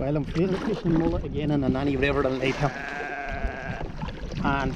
Well, I'm fishing mullet again in the Nanny River in Laytown. And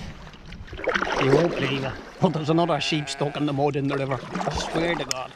you won't believe it, but there's another sheep stuck in the mud in the river. I swear to God.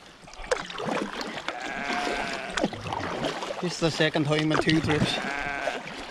This is the second time in two trips.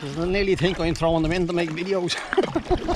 I nearly think I'm throwing them in to make videos. Never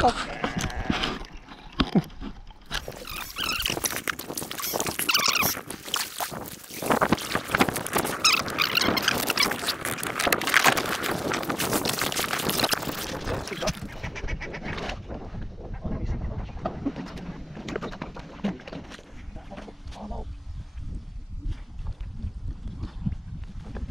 oh.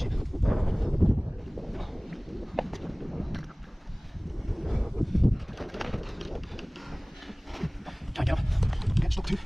beetje. Ja, ja. Dit stopt u.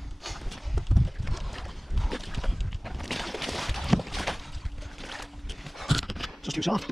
Zo stuurt.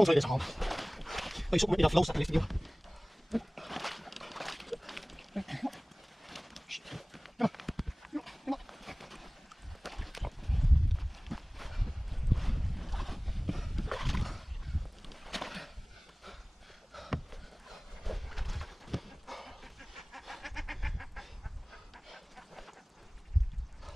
không rồi để sóng ơi xúc mới bị đập lâu sạc lấy nhiều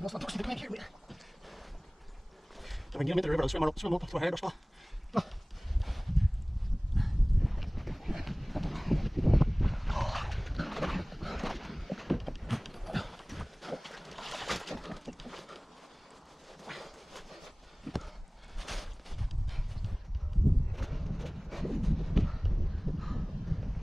Let's not talk to the man here. You get the river, I'll swim, up, swim up to a head or spot.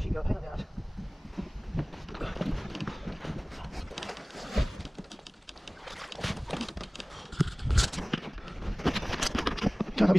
She got hang of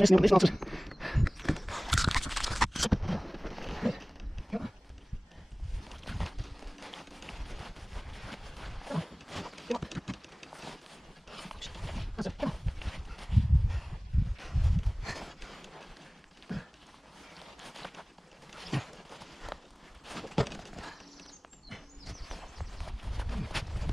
that was this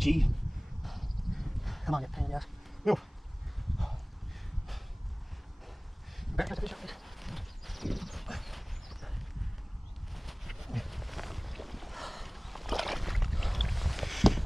gee. Come on, you pain in. To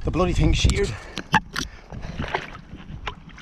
the bloody thing's sheared.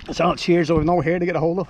It's all we've no hair to get a hold of.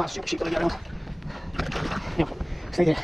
まあ、し。っかりやります。よ、防いで。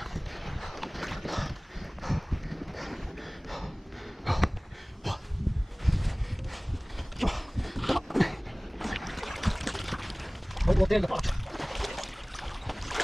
持ってるのか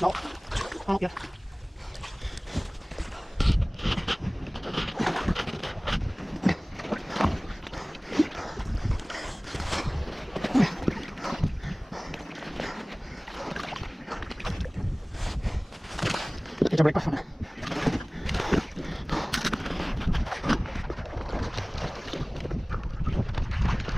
なあ、いや。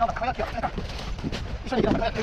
なんだ輝きが一緒に行かな輝き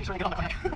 一緒に行かな輝き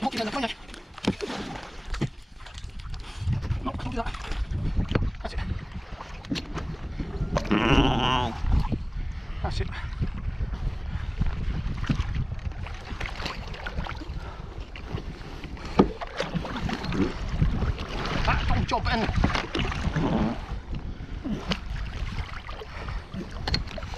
もう一回な輝き Jump in.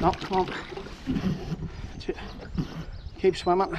No, come on. Keep swimming.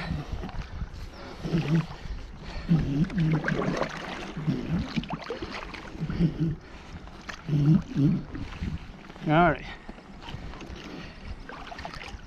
All right.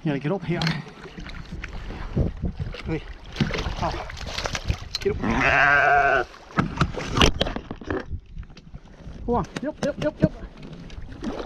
You gotta get up here. あ切ろうわよっよっよっよっ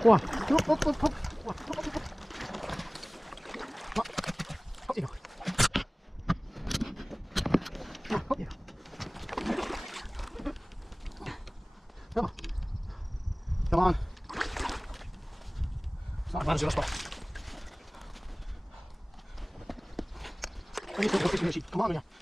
うわよっよっよっよっ Come on. Snart man skal stoppe. Kom igjen.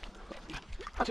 Go on.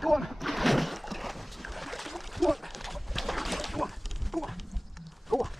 Go on. Go on. Go on. Go on.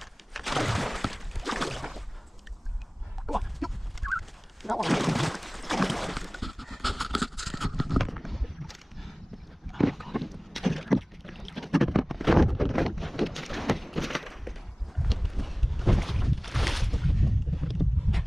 Go on. That one.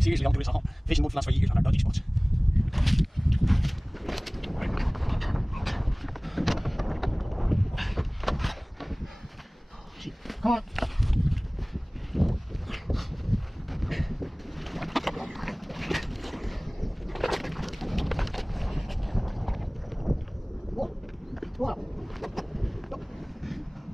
Seriously, don't do this at home. Fishing wood last for years on our dodgy spots. Pronto.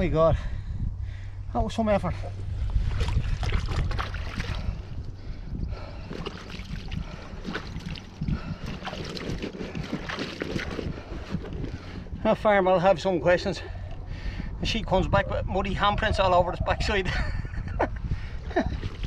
Oh my God, that was some effort. That farmer will have some questions. The sheep comes back with muddy handprints all over his backside.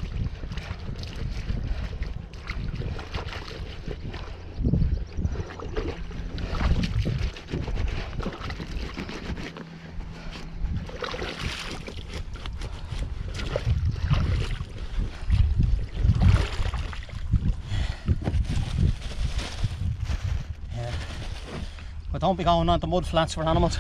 don't be going on to mud flats for animals.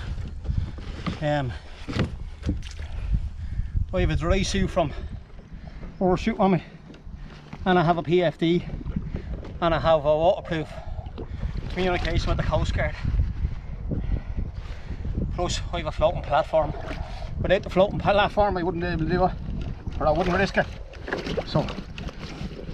Um, I have a dry suit from overshoot on me and I have a PFD and I have a waterproof communication with the Coast Guard. Plus I have a floating platform. Without the floating platform I wouldn't be able to do it or I wouldn't risk it. So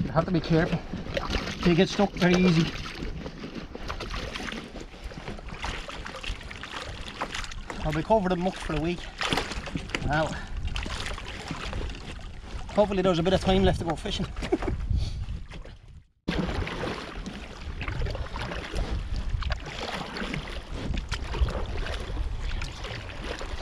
you have to be careful. You get stuck very easy. I'll be covered in muck for a week. Well, hopefully there's a bit of time left to go fishing.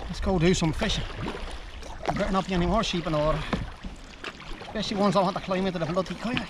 Let's go do some fishing. There better not be any more sheep in water. Especially ones that want to climb into the bloody kayak.